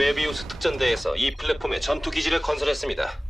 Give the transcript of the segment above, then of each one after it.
메비우스 특전대에서 이 플랫폼에 전투 기지를 건설했습니다.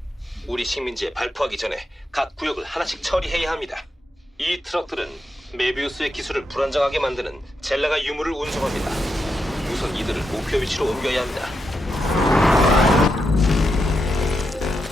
우리 식민지에 발포하기 전에 각 구역을 하나씩 처리해야 합니다. 이 트럭들은 메비우스의 기술을 불안정하게 만드는 젤라가 유물을 운송합니다. 우선 이들을 목표 위치로 옮겨야 합니다.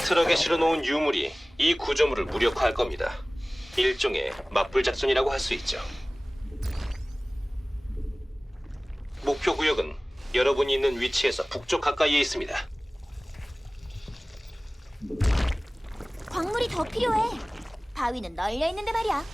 트럭에 실어놓은 유물이 이 구조물을 무력화할 겁니다. 일종의 맞불 작전이라고 할 수 있죠. 목표 구역은 여러분이 있는 위치에서 북쪽 가까이에 있습니다. 광물이 더 필요해. 바위는 널려 있는데 말이야.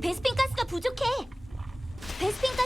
베스핀 가스가 부족해. 베스핀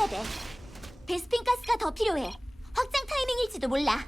있어야 돼. 베스핀 가스가 더 필요해. 확장 타이밍일지도 몰라.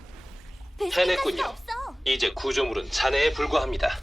베스핀 해냈군요. 가스가 없어. 이제 구조물은 잔해에 불과합니다.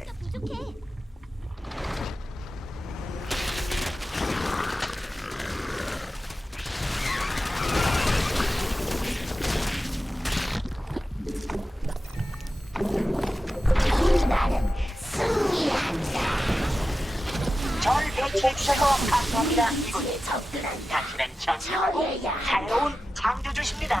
절 배치해주셔서 감사합니다. 이곳에 접근한 당신은 전명하고 새로운 창조주십니다.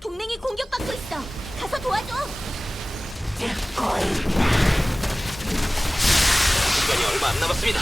동맹이 공격받고 있어. 가서 도와줘. 시간이 얼마 안 남았습니다.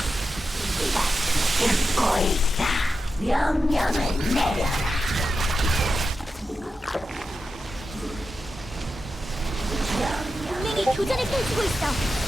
동맹이 교전을 펼치고 있어.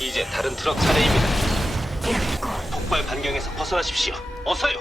이제 다른 트럭 차례입니다. 폭발 반경에서 벗어나십시오. 어서요.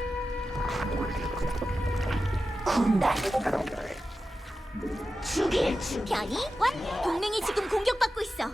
변이 완. 동맹이 지금 공격받고 있어.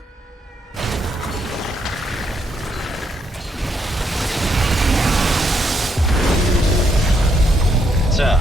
자,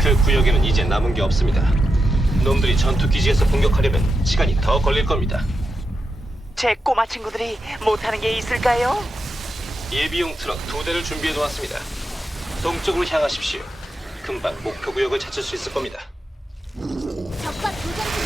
그 구역에는 이제 남은 게 없습니다. 놈들이 전투 기지에서 공격하려면 시간이 더 걸릴 겁니다. 제 꼬마 친구들이 못하는 게 있을까요? 예비용 트럭 두 대를 준비해 놓았습니다. 동쪽으로 향하십시오. 금방 목표 구역을 찾을 수 있을 겁니다. 적과 교전 중.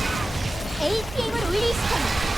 APM을 올릴 시간.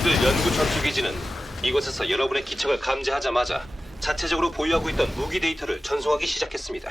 이들 연구 전투 기지는 이곳에서 여러분의 기척을 감지하자마자 자체적으로 보유하고 있던 무기 데이터를 전송하기 시작했습니다.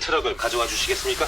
트럭을 가져와 주시겠습니까?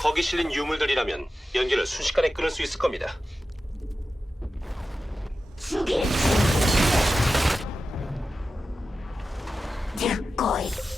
거기 실린 유물들이라면 연기를 순식간에 끊을 수 있을 겁니다.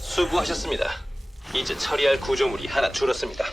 수고하셨습니다. 이제 처리할 구조물이 하나 줄었습니다.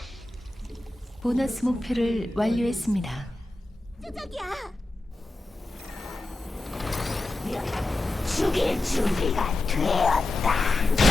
보너스 목표를 완료했습니다. 저기야. 죽일 준비가 되었다.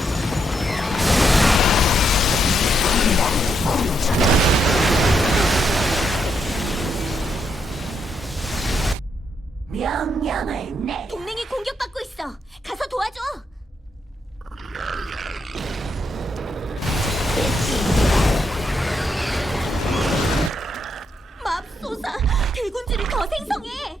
생성해.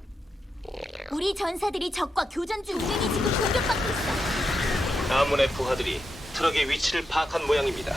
우리 전사들이 적과 교전 중. 동맹이 지금 공격받고 있어. 아문의 부하들이 트럭의 위치를 파악한 모양입니다.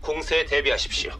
공세에 대비하십시오.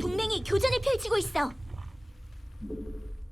동맹이 교전을 펼치고 있어.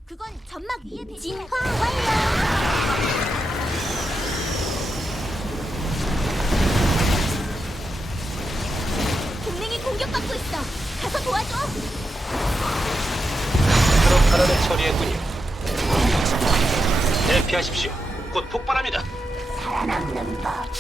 그건 점막 위에 배... 진화 완료. 대피하십시오. 곧 폭발합니다. 살아남는 법.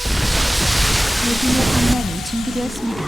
대규모 방란이 준비되었습니다.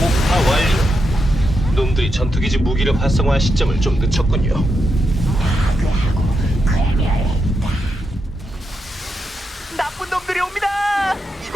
폭파 완료. 놈들이 전투기지 무기를 활성화할 시점을 좀 늦췄군요.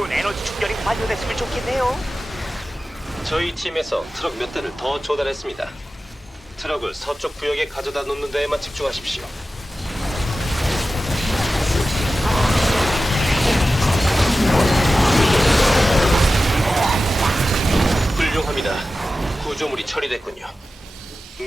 이건 에너지 충전이 완료됐으면 좋겠네요. 저희 팀에서 트럭 몇 대를 더 조달했습니다. 트럭을 서쪽 구역에 가져다 놓는 데에만 집중하십시오. 훌륭합니다. 구조물이 처리됐군요.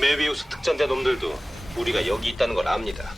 메비우스 특전대 놈들도 우리가 여기 있다는 걸 압니다.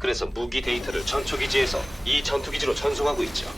그래서 무기 데이터를 전초기지에서 이 전투기지로 전송하고 있죠.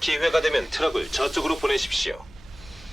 기회가 되면 트럭을 저쪽으로 보내십시오.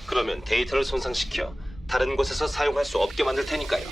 그러면 데이터를 손상시켜 다른 곳에서 사용할 수 없게 만들 테니까요.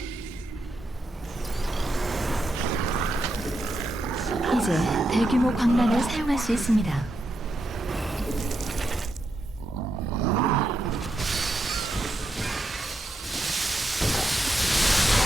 이제 대규모 광란을 사용할 수 있습니다.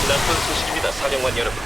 나쁜 소식입니다, 사령관 여러분.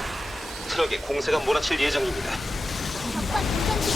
트럭에 공세가 몰아칠 예정입니다. 적과 교전 중.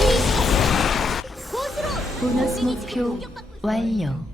유입. 보너스 동맹이 지금 목표 공격받고 있어. 완료.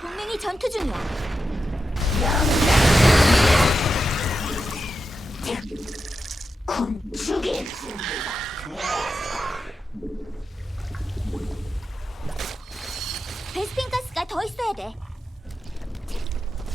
동맹이 전투 중이야. 베스핀 가스가 더 있어야 돼.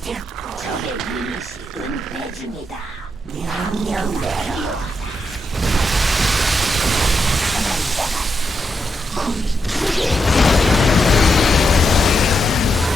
적의 유닛이 은폐 중이다. 명령대로.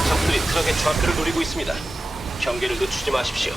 적들이 트럭의 좌표를 노리고 있습니다. 경계를 늦추지 마십시오.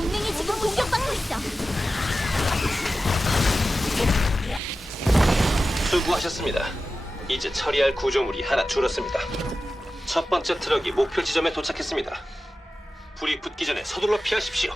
동맹이 지금 공격받고 있어. 수고하셨습니다. 이제 처리할 구조물이 하나 줄었습니다. 첫 번째 트럭이 목표 지점에 도착했습니다. 불이 붙기 전에 서둘러 피하십시오.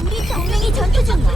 우리 동맹이 전투 중이야.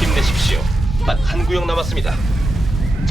힘내십시오. 딱 한 구역 남았습니다.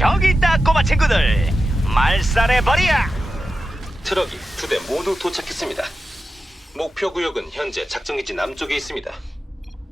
저기 있다 꼬마 친구들. 말살해 버려. 트럭이 두 대 모두 도착했습니다. 목표 구역은 현재 작전기지 남쪽에 있습니다.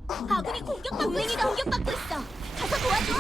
아군이 공격받고 동맹이 공격받고 있어. 가서 도와줘.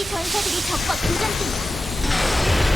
이 전사들이 적과 교전 중이야.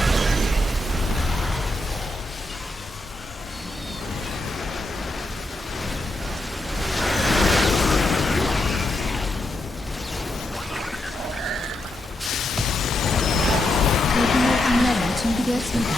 대규모 광란이 준비되었습니다.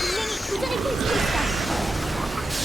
분명히 교전을 펼치고 있다.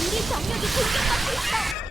우리 정력이 공격받고 있다.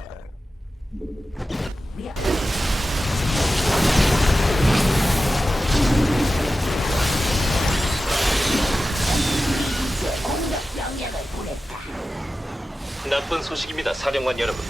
나쁜 소식입니다, 사령관 여러분.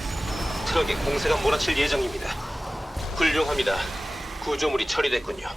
트럭에 공세가 몰아칠 예정입니다. 훌륭합니다. 구조물이 처리됐군요.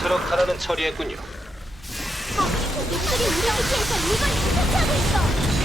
트럭 하나는 처리했군요. 놈들이 우리 기지에서 물건을 훔쳐하고 있어!